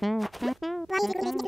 Mm-hmm.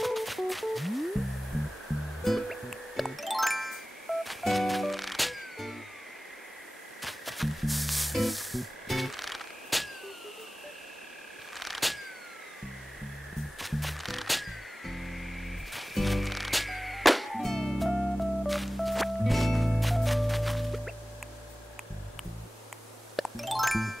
음.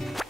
음.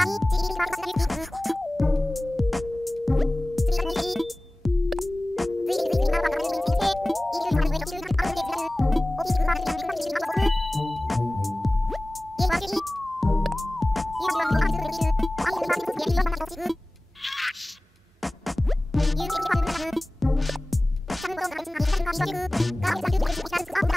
カップスリップずっと。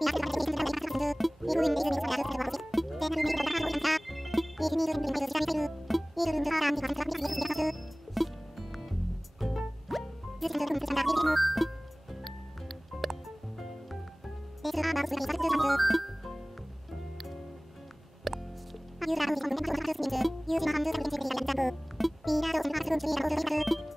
Thank you.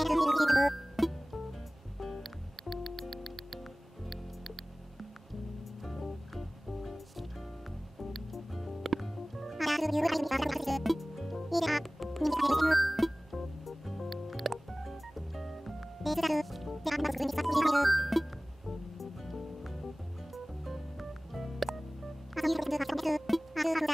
ってるんだけど。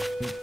嗯嗯。